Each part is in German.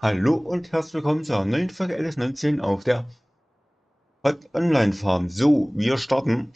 Hallo und herzlich willkommen zur neuen Folge LS19 auf der Hot Online Farm. So, wir starten.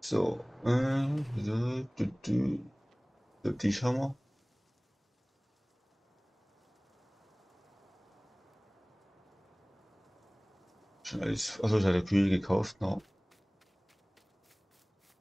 So, äh, so, du, du, so die schauen wir. Schon alles, also ich hatte Kühe gekauft, na.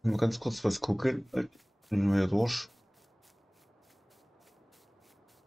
Mal ganz kurz was gucken. Äh, Bin wir hier durch.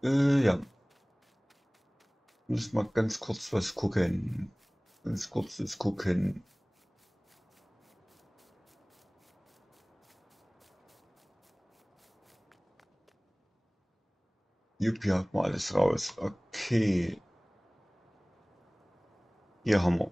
Äh, ja. Muss mal ganz kurz was gucken. Ganz kurzes gucken. Jupp, hier hat man alles raus. Okay. Hier haben wir.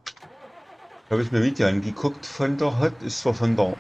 Habe ich mir Video angeguckt von der Hot, ist zwar von der.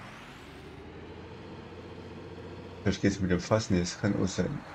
Vielleicht geht es mit dem Fass nicht, das kann auch sein.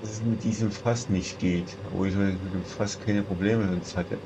Dass es mit diesem Fass nicht geht, obwohl ich mit dem Fass keine Probleme sonst hatte.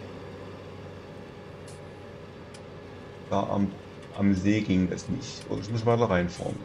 Da am, am See ging das nicht. Oh, ich muss weiter reinfahren.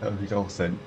Ja, wird auch sein.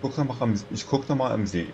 Guck noch mal am, ich guck noch mal am See.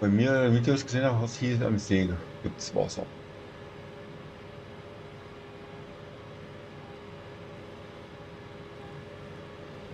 Bei mir Videos gesehen habe, hieß am See gibt es Wasser.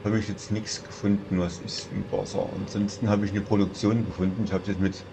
Habe ich jetzt nichts gefunden, was ist im Wasser. Ansonsten habe ich eine Produktion gefunden. Ich habe jetzt mit,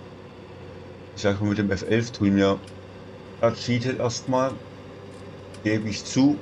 ich sage mal mit dem F11-Tool mir ercheatet erstmal. Gebe ich zu.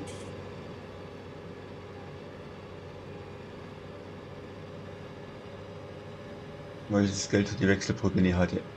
Weil ich das Geld für die Wechselbrücke nie hatte.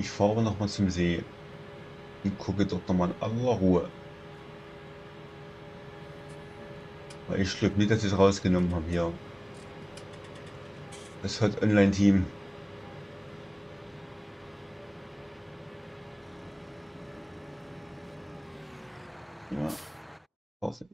Ich fahre nochmal zum See und gucke dort nochmal in aller Ruhe. Weil ich glaube nicht, dass ich es rausgenommen habe hier. Das hat Online-Team. Ja. Vorsicht.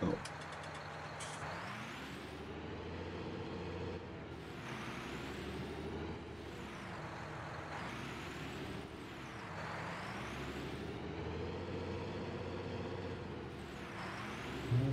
So.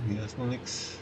Hier ist noch nichts.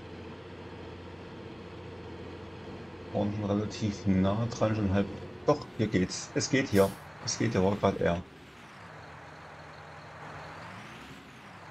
Und relativ nah dran, schon halb. Doch, hier geht's. Es geht hier. Es geht hier, war gerade er.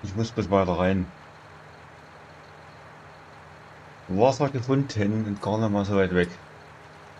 Ich muss bis weiter rein. Wasser gefunden und gar nicht mal so weit weg.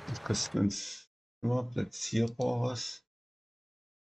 Das kostet uns immer platzierbares.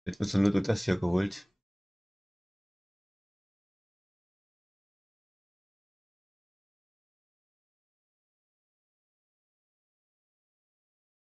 Jetzt wird nur das hier geholt.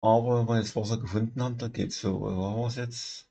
Aber wenn wir jetzt Wasser gefunden haben, dann geht's so. Wo waren wir jetzt?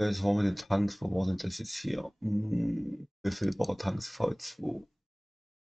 Jetzt waren wir den Tanks. Wo war denn das jetzt hier? Hm, befüllbare Tanks V2.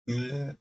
Öle.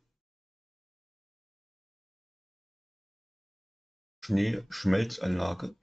Schnee-Schmelzanlage.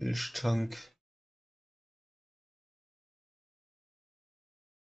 Milchtank.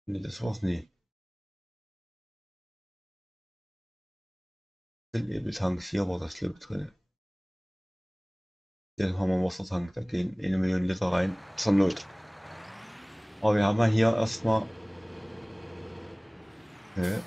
Ne, das war's nie. Nebeltank, hier war das ich drin. Den haben wir Wassertank, da gehen eine Million Liter rein zur Not. Aber wir haben ja hier erstmal. Okay.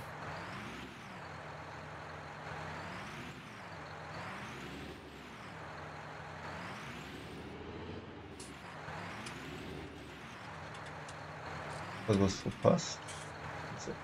Also was verpasst.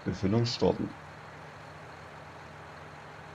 Befüllung starten.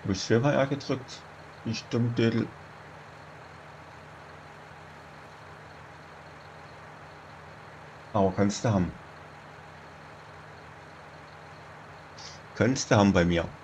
Habe ich selber R gedrückt? Ich Dummdödel. Aber kannst du haben. Kannst du haben bei mir.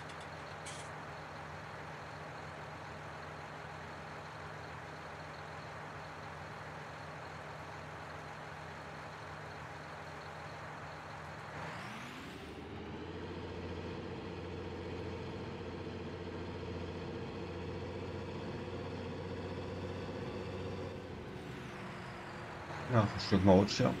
Ein Stück Mautsch, ja.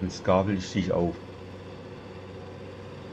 Das gabel ich dich auf.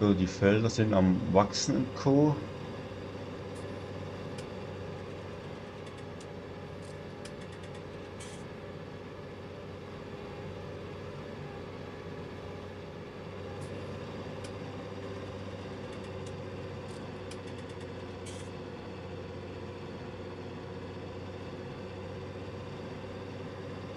So, die Felder sind am Wachsen und Co.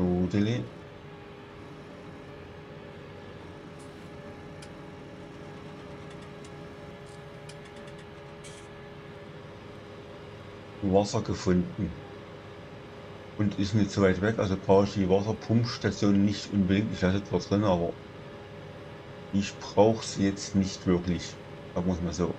Rudeli. Wasser gefunden. Und ist nicht so weit weg, also brauche ich die Wasserpumpstation nicht unbedingt. Ich lasse etwas drin, aber ich brauche sie jetzt nicht wirklich. Sagen wir es mal so.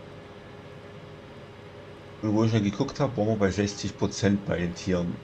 Und wo ich ja geguckt habe, waren wir bei 60% bei den Tieren.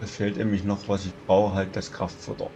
Es fehlt nämlich noch, was ich brauche, halt das Kraftfutter.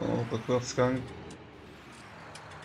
So, Rückwärtsgang.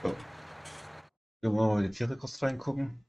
So. Hier wollen wir die Tiere kurz reingucken.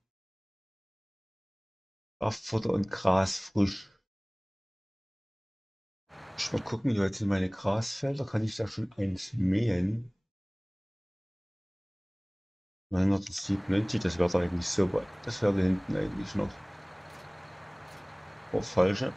Kraftfutter und Gras frisch. Ich mal gucken, hier jetzt sind meine Grasfelder. Kann ich da schon eins mähen? 997, das wäre eigentlich so weit. Das wäre hinten eigentlich noch. Oh, falsche.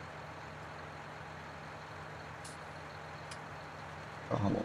Da haben wir.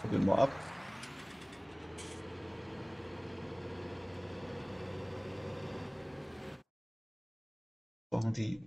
Probieren wir ab. Brauchen die.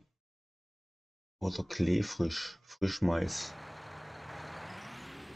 Oder Kleefrisch, Frischmais.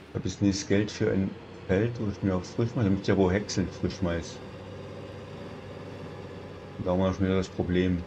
Ich habe jetzt nicht das Geld für ein Feld, wo ich mir auch Frischmais, damit ja wo häckseln Frischmais. Da haben wir schon wieder das Problem.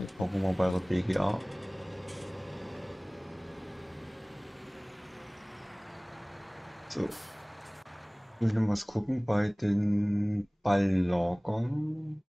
Jetzt gucken wir bei der BGA. So. Muss ich noch was gucken bei den Balllagern.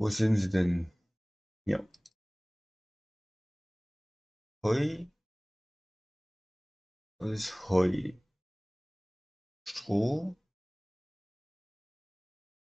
Wo sind sie denn? Ja. Heu. Das ist Heu. Stroh.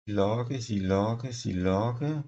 Silage, Silage, Silage.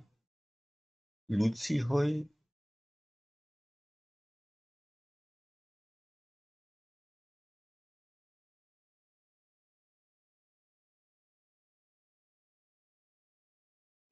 Luzi-Heu.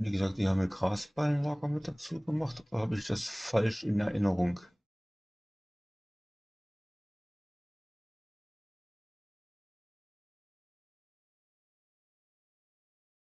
Wie gesagt, die haben mir Grasballenlager mit dazu gemacht, oder habe ich das falsch in Erinnerung?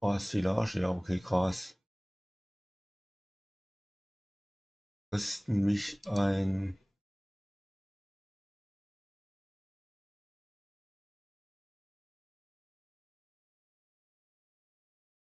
Gras-Silage, ja, okay, Gras. Kosten mich ein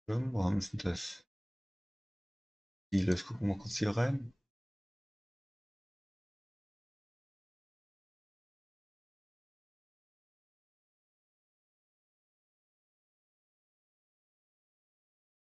Wo haben sie das? Silos, gucken wir kurz hier rein.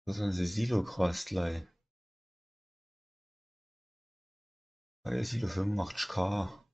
Was sind sie? Silo-Grastlei. Bei Silo 85k.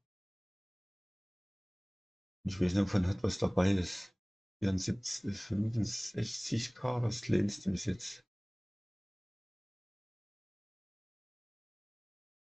Ich weiß nicht, von hat was dabei ist. 74, 65k, was lehnst du bis jetzt?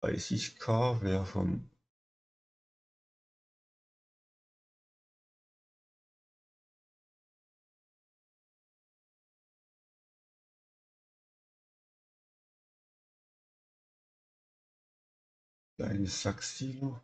30k wäre vom kleines Sacksilo.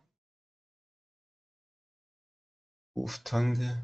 Hoftanke.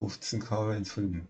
15k wären von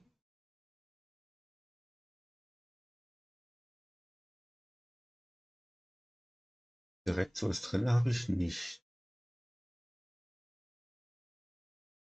Direkt so was drin habe ich nicht.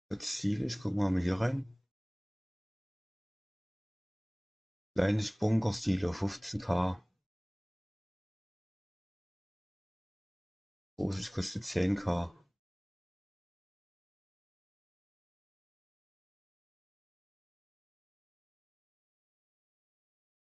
Das Ziel ist, gucken wir mal hier rein. Kleines Bunkersilo, 15k. Großes kostet 10k.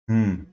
Hm.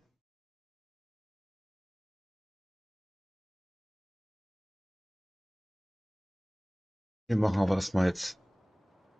Wir machen aber erstmal jetzt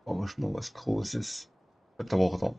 brauche ich mal was Großes. Da war er.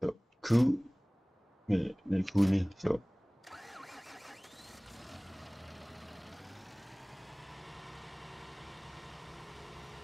So, Kuh. Nee, nee, Kuh nicht. So.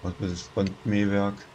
Was ist das Frontmähwerk?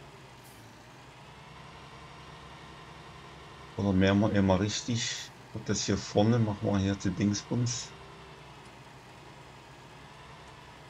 Oder mehr mal immer richtig. Das hier vorne machen wir hier zu Dingsbums.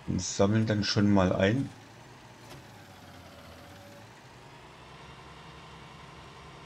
Und sammeln dann schon mal ein.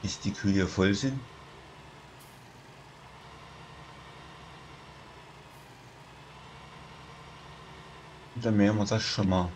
bis die Kühe voll sind. Und dann merken wir das schon mal.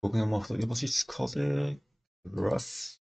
Gucken wir mal auf der Übersichtskarte. Was?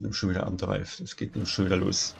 Nimm schon wieder am Drive. Das geht nun schon wieder los.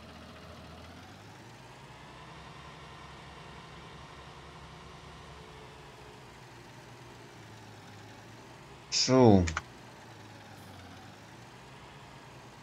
So.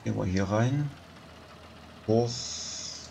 Gehen wir hier rein. Kurs.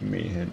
Mähen.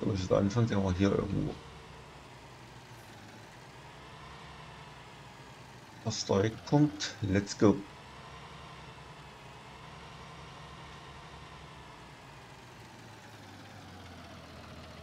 So ist der Anfang, der war hier irgendwo. Erster Wegpunkt. Let's go.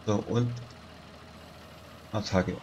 So, und Attacke.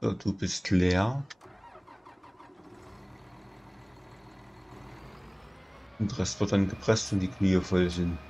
So, du bist leer. Und Rest wird dann gepresst, wenn die Knie voll sind.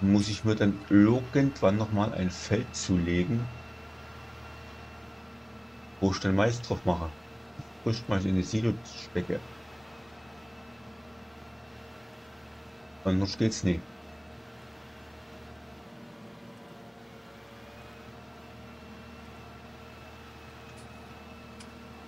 Muss ich mir dann irgendwann nochmal ein Feld zulegen, wo ich dann Mais drauf mache. Frisch mal in die Silo specke. Anders geht's nicht.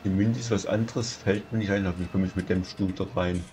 Die Münze ist was anderes, fällt mir nicht ein, wie komme ich mit dem Stuhl dort rein?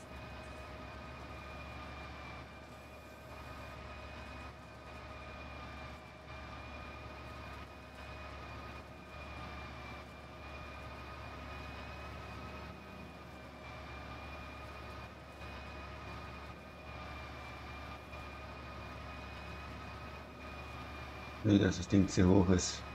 Nee, dass das Ding zu hoch ist.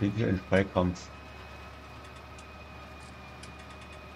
Ich einen Freikampf.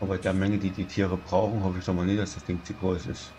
Aber der Menge, die die Tiere brauchen, hoffe ich doch mal nicht, dass das Ding zu groß ist.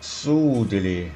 So, Dele.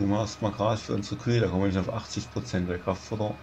Du machst mal Gras für unsere Kühe, da kommen wir nicht auf 80% der Kraftfutter.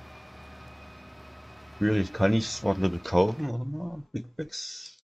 Schwierig, kann ich es Level kaufen oder mal? Big Bags.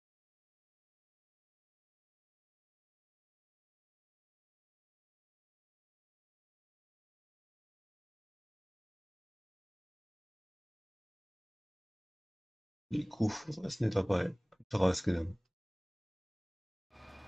Die Kuhfutter ist nicht dabei. Rausgenommen.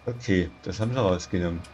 Okay, das haben sie rausgenommen.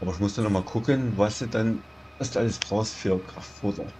Aber ich muss dann noch mal gucken, was sie dann, was du alles brauchst für Kraftfutter.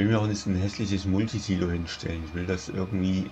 Will mir auch nicht ein hässliches Multisilo hinstellen. Ich will das irgendwie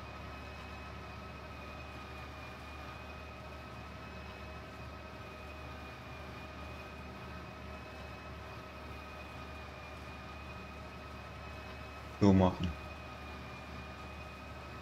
so machen.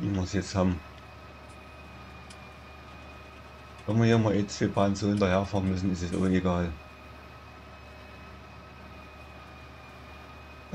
Wie wir es jetzt haben. Wenn wir hier mal jetzt für Bahn so hinterherfahren müssen, ist es auch egal.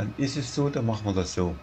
Dann ist es so, dann machen wir das so.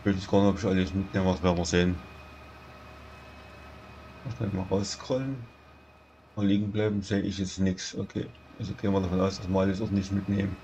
Ich will jetzt gar nicht, ob ich alles mitnehme, was werden wir sehen. Schnell mal rausscrollen. Mal liegen bleiben sehe ich jetzt nichts. Okay, also gehen wir davon aus, dass wir alles auch nicht mitnehmen.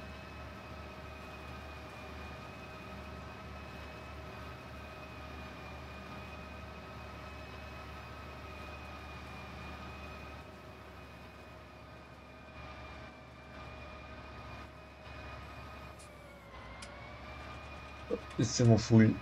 Jetzt sind wir voll.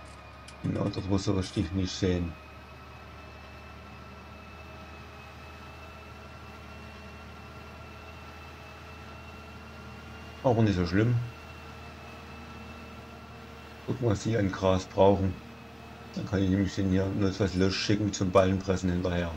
Dort wo so richtig nicht sehen. Aber nicht so schlimm. Gucken, was sie an Gras brauchen. Dann kann ich nämlich den hier nur etwas losschicken zum Ballenpressen hinterher.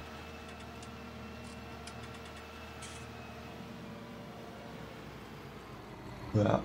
Ja.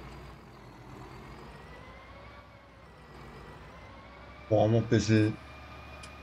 War ein bisschen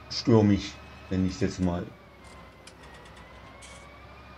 stürmig, wenn ich jetzt mal.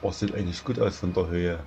Oh, sieht eigentlich gut aus von der Höhe.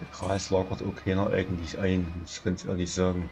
Der Kreis lagert auch keiner eigentlich ein, muss ich ganz ehrlich sagen.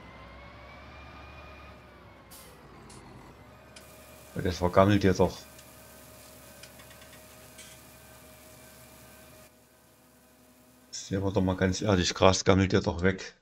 Das vergammelt ja doch. Sehen wir doch mal ganz ehrlich, Gras gammelt ja doch weg.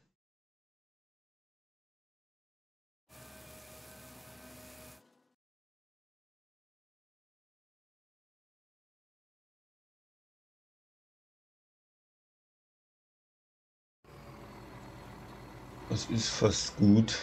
Das ist fast gut.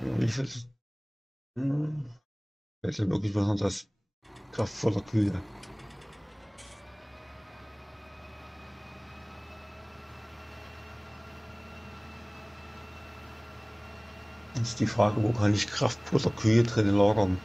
Wie viel? Hm. Ja wirklich was das kraftvoller Kühe. Jetzt ist die Frage, wo kann ich kraftvoller Kühe drin lagern?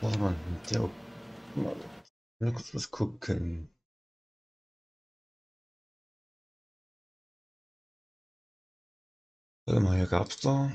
Warte mal, der mal kurz was gucken. Warte mal, hier gab es da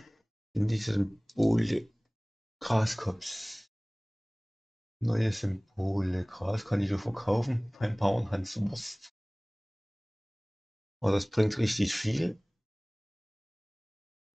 in diese Symbole Graskops. Neue Symbole. Gras kann ich so verkaufen beim Bauern Hans Wurst. Aber das bringt richtig viel.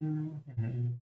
Mhm.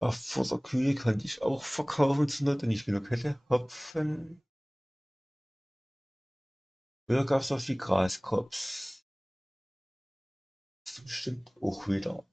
Kraftfutter Kühe kann ich auch verkaufen zur Not, wenn ich genug hätte. Hopfen. Früher gab es auch die Graskops bestimmt auch wieder.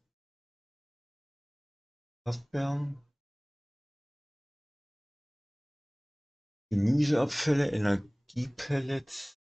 Erdbeeren. Gemüseabfälle, Energiepellets.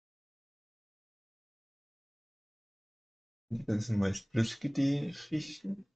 Die ganzen meist Plus-GD-Schichten.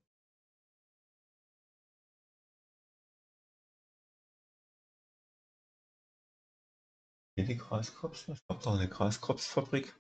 Hier die Graskrops. Ich habe doch eine Graskropsfabrik.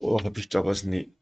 Oder habe ich da was? Nee.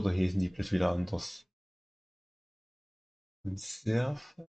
Oder hießen die bloß wieder anders? Konserve.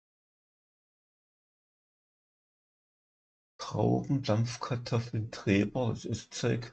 Trauben, Dampfkartoffeln, Treber, das ist Zeug.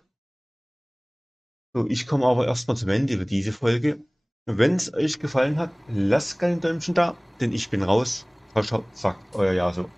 So, ich komme aber erstmal zum Ende für diese Folge. Wenn es euch gefallen hat, lasst gerne Däumchen da, denn ich bin raus. Ciao, ciao, sagt euer Jaso.